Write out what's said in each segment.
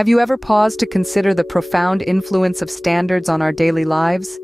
Have you ever paused to consider the profound influence of standards on our daily lives?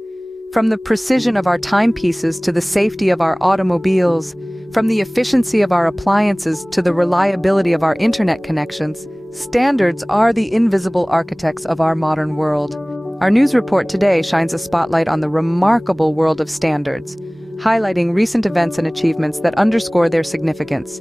From the precision of our timepieces to the safety of our automobiles, from the efficiency of our appliances to the reliability of our internet connections, standards are the invisible architects of our modern world. Our news report today shines a spotlight on the remarkable world of standards, highlighting recent events and achievements that underscore their significance.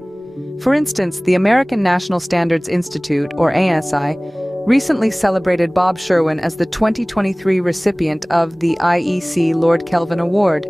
For instance, the American National Standards Institute, or ANSI, recently celebrated Bob Sherwin as the 2023 recipient of the IEC Lord Kelvin Award.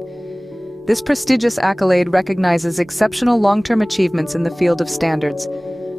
This prestigious accolade recognizes exceptional long-term achievements in the field of standards,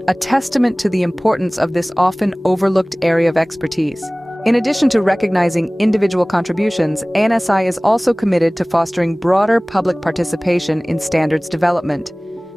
a testament to the importance of this often overlooked area of expertise. In addition to recognizing individual contributions, ANSI is also committed to fostering broader public participation in standards development.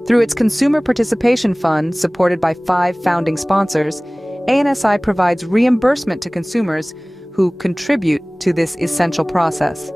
Through its Consumer Participation Fund, supported by five founding sponsors, ANSI provides reimbursement to consumers who contribute to this essential process.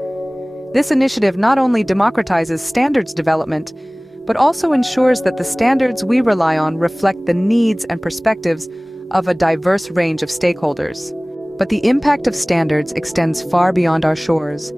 This initiative not only democratizes standards development, but also ensures that the standards we rely on reflect the needs and perspectives of a diverse range of stakeholders. But the impact of standards extends far beyond our shores.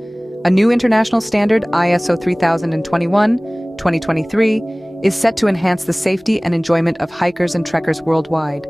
A new international standard, ISO 3021-2023, is set to enhance the safety and enjoyment of hikers and trekkers worldwide.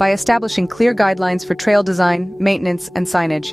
By establishing clear guidelines for trail design, maintenance, and signage,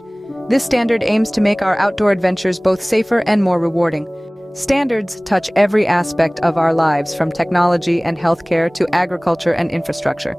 this standard aims to make our outdoor adventures both safer and more rewarding. Standards touch every aspect of our lives, from technology and healthcare to agriculture and infrastructure.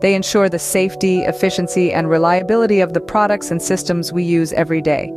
They ensure the safety, efficiency, and reliability of the products and systems we use every day.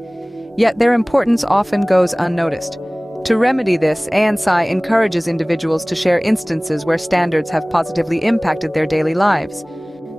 Yet their importance often goes unnoticed. To remedy this, ANSI encourages individuals to share instances where standards have positively impacted their daily lives.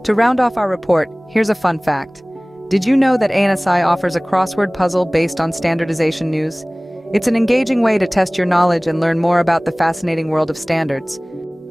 To round off our report, here's a fun fact. Did you know that ANSI offers a crossword puzzle based on standardization news? It's an engaging way to test your knowledge and learn more about the fascinating world of standards.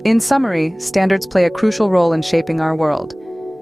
In summary, standards play a crucial role in shaping our world.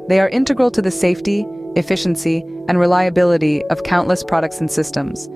They are integral to the safety, efficiency, and reliability of countless products and systems.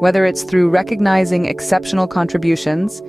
Whether it's through recognizing exceptional contributions,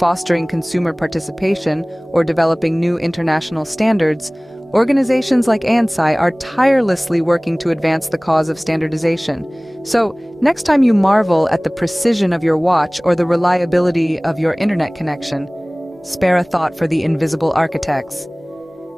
fostering consumer participation, or developing new international standards, organizations like ANSI are tirelessly working to advance the cause of standardization. So, next time you marvel at the precision of your watch or the reliability of your internet connection, spare a thought for the invisible architects.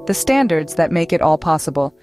The standards that make it all possible.